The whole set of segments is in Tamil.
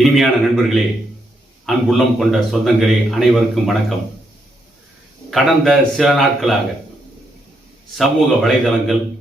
இனிமையான நண்பர்களே அன்புள்ளம் கொண்ட சொந்தங்களே அனைவருக்கும் வணக்கம். கடந்த சில நாட்களாக சமூக வலைதளங்கள்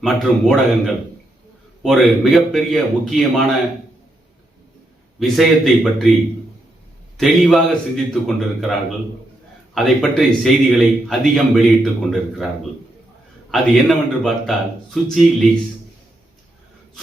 மற்றும் ஊடகங்கள் ஒரு மிகப்பெரிய முக்கியமான விஷயத்தை பற்றி தெளிவாக சிந்தித்துக் கொண்டிருக்கிறார்கள். அதை பற்றி செய்திகளை அதிகம் வெளியிட்டுக் கொண்டிருக்கிறார்கள். அது என்னவென்று பார்த்தால் சுச்சி லீக்ஸ்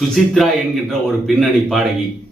சுசித்ரா என்கின்ற ஒரு பின்னணி பாடகி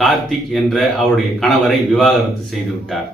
கார்த்திக் என்ற அவருடைய கணவரை விவாகரத்து செய்துவிட்டார்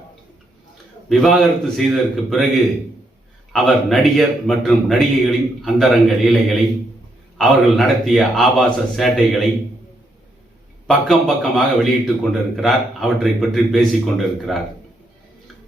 விவாகரத்து செய்ததற்கு பிறகு அவர் நடிகர் மற்றும் நடிகைகளின் அந்தரங்க லீலைகளை அவர்கள் நடத்திய ஆபாச சேட்டைகளை பக்கம் பக்கமாக வெளியிட்டுக் கொண்டிருக்கிறார் அவற்றை பற்றி பேசிக் கொண்டிருக்கிறார்.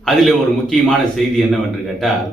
அதில் ஒரு முக்கியமான செய்தி என்னவென்று கேட்டால்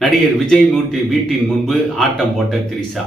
நடிகர் விஜய் மூட்டி வீட்டின் முன்பு ஆட்டம் போட்ட திரிசா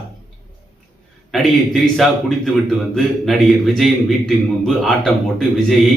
நடிகை திரிசா குடித்துவிட்டு வந்து நடிகர் விஜயின் வீட்டின் முன்பு ஆட்டம் போட்டு விஜயை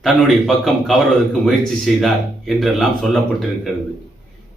தன்னுடைய பக்கம் கவர்வதற்கு முயற்சி செய்தார் என்றெல்லாம் சொல்லப்பட்டிருக்கிறது.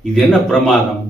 இது என்ன பிரமாதம்?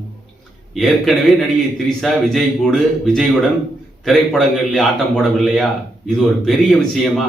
ஏற்கனவே நடிகை திரிசா விஜய் கூடு விஜயுடன் திரைப்படங்களில் ஆட்டம் போடவில்லையா? இது ஒரு பெரிய விஷயமா?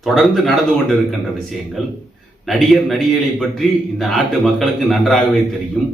தொடர்ந்து நடந்து கொண்டிருக்கின்ற விஷயங்கள் நடிகர் நடிகைகளை பற்றி இந்த நாட்டு மக்களுக்கு நன்றாகவே தெரியும்.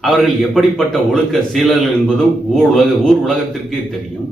அவர்கள் எப்படிப்பட்ட ஒழுக்க சீலர்கள் என்பதும் ஊர் உலக ஊர் உலகத்திற்கே தெரியும்.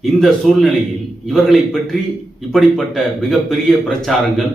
இந்த சூழ்நிலையில் இவர்களை பற்றி இப்படிப்பட்ட மிகப்பெரிய பிரச்சாரங்கள்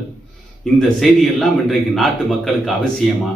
இந்த செய்தியெல்லாம் இன்றைக்கு நாட்டு மக்களுக்கு அவசியமா?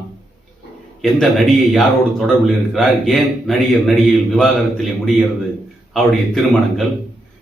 எந்த நடிகை யாரோடு தொடர்பில் இருக்கிறார்? ஏன் நடிகர் நடிகையில் விவாகரத்திலே முடிகிறது அவருடைய திருமணங்கள்?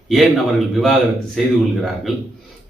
ஏன் அவர்கள் விவாகரத்து செய்து கொள்கிறார்கள்?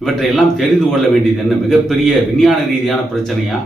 இவற்றையெல்லாம் தெரிந்து கொள்ள வேண்டியது என்ன? மிகப்பெரிய விஞ்ஞான ரீதியான பிரச்சனையா?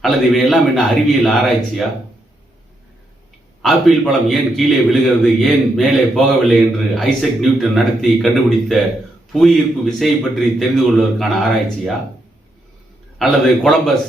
அல்லது இவையெல்லாம் என்ன அறிவியல் ஆராய்ச்சியா? ஆப்பிள் பழம் ஏன் கீழே விழுகிறது? ஏன் மேலே போகவில்லை என்று ஐசக் நியூட்டன் நடத்தி கண்டுபிடித்த புவியீர்ப்பு விசையை பற்றி தெரிந்து கொள்வதற்கான ஆராய்ச்சியா? அல்லது கொலம்பஸ்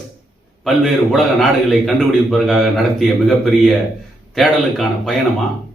பல்வேறு உலக நாடுகளை கண்டுபிடிப்பதற்காக நடத்திய மிகப்பெரிய தேடலுக்கான பயணமா?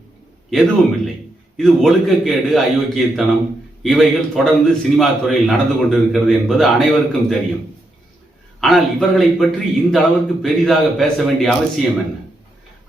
எதுவும் இல்லை. இது ஒழுக்கக்கேடு அயோக்கியத்தனம். இவைகள் தொடர்ந்து சினிமா துறையில் நடந்து கொண்டிருக்கிறது என்பது அனைவருக்கும் தெரியும். ஆனால் இவர்களை பற்றி இந்த அளவிற்கு பெரிதாக பேச வேண்டிய அவசியம் என்ன?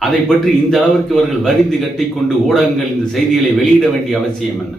அதை பற்றி இந்த அளவிற்கு இவர்கள் வரிந்து கட்டிக்கொண்டு ஊடகங்கள் இந்த செய்திகளை வெளியிட வேண்டிய அவசியம் என்ன?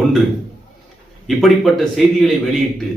ஒன்று இப்படிப்பட்ட செய்திகளை வெளியிட்டு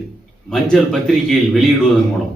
மஞ்சள் பத்திரிகையில் வெளியிடுவதன் மூலம்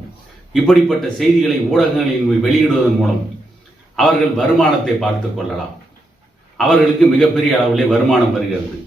இப்படிப்பட்ட செய்திகளை ஊடகங்களில் வெளியிடுவதன் மூலம் அவர்கள் வருமானத்தை பார்த்து கொள்ளலாம். அவர்களுக்கு மிகப்பெரிய அளவிலே வருமானம் வருகிறது.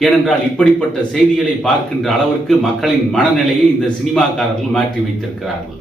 ஏனென்றால் இப்படிப்பட்ட செய்திகளை பார்க்கின்ற அளவிற்கு மக்களின் மனநிலையை இந்த சினிமாக்காரர்கள் மாற்றி வைத்திருக்கிறார்கள்.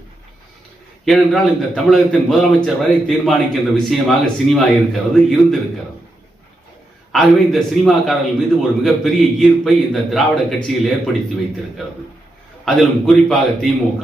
ஏனென்றால் இந்த தமிழகத்தின் முதலமைச்சர் வரை தீர்மானிக்கின்ற விஷயமாக சினிமா இருக்கிறது இருந்திருக்கிறது. ஆகவே இந்த சினிமாக்காரர்கள் மீது ஒரு மிகப்பெரிய ஈர்ப்பை இந்த திராவிட கட்சியில் ஏற்படுத்தி வைத்திருக்கிறது. அதிலும் குறிப்பாக திமுக.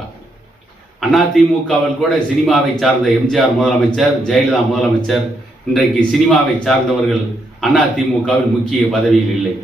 அண்ணா திமுகவில் கூட சினிமாவை சார்ந்த எம்ஜிஆர் முதலமைச்சர் ஜெயலலிதா முதலமைச்சர் இன்றைக்கு சினிமாவை சார்ந்தவர்கள் அண்ணா திமுகவில் முக்கிய பதவியில் இல்லை.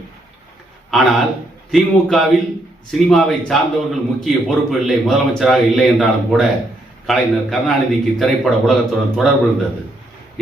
ஆனால் திமுகவில் சினிமாவை சார்ந்தவர்கள் முக்கிய பொறுப்பு இல்லை முதலமைச்சராக இல்லை என்றாலும் கூட கலைஞர் கருணாநிதிக்கு திரைப்பட உலகத்துடன் தொடர்பு இருந்தது.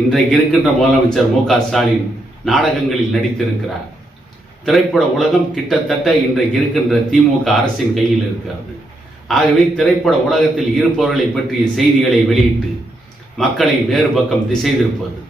இன்றைக்கு இருக்கின்ற முதலமைச்சர் மு க ஸ்டாலின் நாடகங்களில் நடித்திருக்கிறார். திரைப்பட உலகம் கிட்டத்தட்ட இன்றைக்கு இருக்கின்ற திமுக அரசின் கையில் இருக்கிறது. ஆகவே திரைப்பட உலகத்தில் இருப்பவர்களை பற்றிய செய்திகளை வெளியிட்டு மக்களை வேறு பக்கம் திசை திருப்பது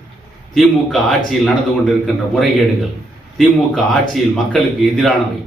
திமுக ஆட்சியில் நடந்து கொண்டிருக்கின்ற முறைகேடுகள் திமுக ஆட்சியில் மக்களுக்கு எதிரானவை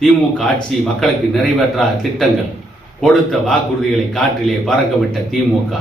திமுக ஆட்சி மக்களுக்கு நிறைவேற்றாத திட்டங்கள் கொடுத்த வாக்குறுதிகளை காற்றிலே பறக்கவிட்ட திமுக.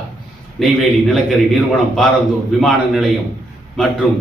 நெய்வேலி நிலக்கரி நிறுவனம் பாரந்தூர் விமான நிலையம் மற்றும்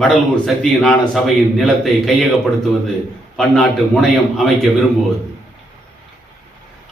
வடலூர் சத்தியநாராயண சபையின் நிலத்தை கையகப்படுத்துவது பன்னாட்டு முனையம் அமைக்க விரும்புவது.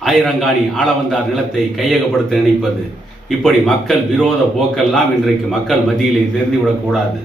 ஆயிரங்காணி ஆளவந்தார் நிலத்தை கையகப்படுத்த நினைப்பது. இப்படி மக்கள் விரோத போக்கெல்லாம் இன்றைக்கு மக்கள் மத்தியிலே தெரிந்துவிடக்கூடாது.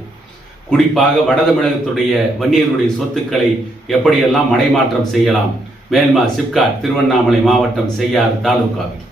குறிப்பாக வடதமிழகத்துடைய வன்னியருடைய சொத்துக்களை எப்படியெல்லாம் மடைமாற்றம் செய்யலாம்? மேல்மா சிப்காட் திருவண்ணாமலை மாவட்டம் செய்யார் தாலுகாவில்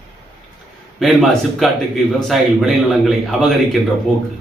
மேல்மா சிப்காட்டுக்கு விவசாயிகள் விளைநிலங்களை அபகரிக்கின்ற போக்கு.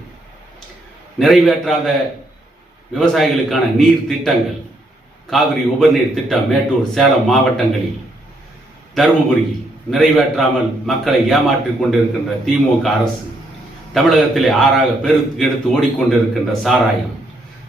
நிறைவேற்றாத விவசாயிகளுக்கான நீர் திட்டங்கள். காவிரி உபநீர் திட்டம் மேட்டூர் சேலம் மாவட்டங்களில். தருமபுரியில் நிறைவேற்றாமல் மக்களை ஏமாற்றிக் கொண்டிருக்கின்ற திமுக அரசு. தமிழகத்திலே ஆறாக பெருத்து எடுத்து ஓடிக்கொண்டிருக்கின்ற சாராயம்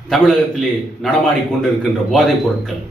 தமிழகத்திலே நடமாடிக்கொண்டிருக்கின்ற போதைப் பொருட்கள்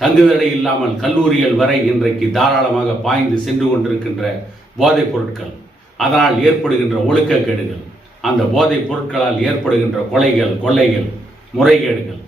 தங்குதடை இல்லாமல் கல்லூரிகள் வரை இன்றைக்கு தாராளமாக பாய்ந்து சென்று கொண்டிருக்கின்ற போதைப் பொருட்கள் அதனால் ஏற்படுகின்ற ஒழுக்கக்கேடுகள் அந்த போதைப் பொருட்களால் ஏற்படுகின்ற கொலைகள் கொள்ளைகள் முறைகேடுகள்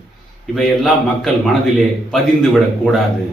இவையெல்லாம் மக்கள் மனதிலே பதிந்து விடக்கூடாது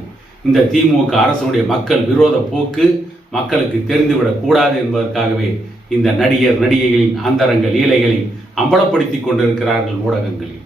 இந்த திமுக அரசுடைய மக்கள் விரோத போக்கு மக்களுக்கு தெரிந்துவிடக்கூடாது என்பதற்காகவே இந்த நடிகர் நடிகைகளின் அந்தரங்க லீலைகளை அம்பலப்படுத்தி கொண்டிருக்கிறார்கள் ஊடகங்களில்.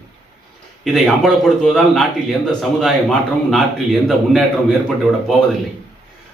இதை அம்பலப்படுத்துவதால் நாட்டில் எந்த சமுதாய மாற்றமும் நாட்டில் எந்த முன்னேற்றமும் ஏற்பட்டுவிடப் போவதில்லை.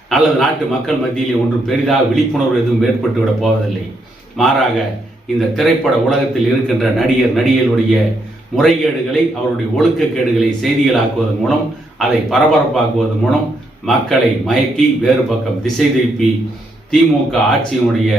அல்லது நாட்டு மக்கள் மத்தியிலே ஒன்று பெரிதாக விழிப்புணர்வு எதுவும் ஏற்பட்டுவிடப் போவதில்லை. மாறாக இந்த திரைப்பட உலகத்தில் இருக்கின்ற நடிகர் நடிகைகளுடைய முறைகேடுகளை அவருடைய ஒழுக்கக்கேடுகளை செய்திகளாக்குவதன் மூலம் அதை பரபரப்பாக்குவதன் மூலம் மக்களை மயக்கி வேறு பக்கம் திசை திருப்பி திமுக ஆட்சியினுடைய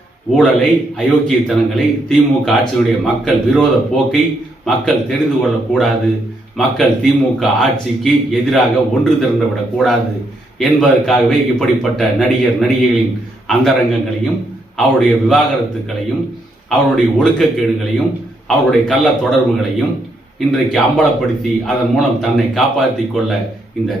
ஊழலை அயோக்கியத்தனங்களை திமுக ஆட்சியுடைய மக்கள் விரோத போக்கை மக்கள் தெரிந்து கொள்ளக்கூடாது. மக்கள் திமுக ஆட்சிக்கு எதிராக ஒன்று திரண்டு விடக்கூடாது என்பதற்காகவே இப்படிப்பட்ட நடிகர் நடிகைகளின் அந்தரங்கங்களையும் அவருடைய விவாகரத்துக்களையும் அவருடைய ஒழுக்கக்கேடுகளையும் அவருடைய கள்ள தொடர்புகளையும் இன்றைக்கு அம்பலப்படுத்தி அதன் மூலம் தன்னை காப்பாற்றிக் கொள்ள இந்த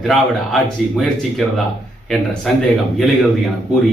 திராவிட ஆட்சி முயற்சிக்கிறதா என்ற சந்தேகம் எழுகிறது என கூறி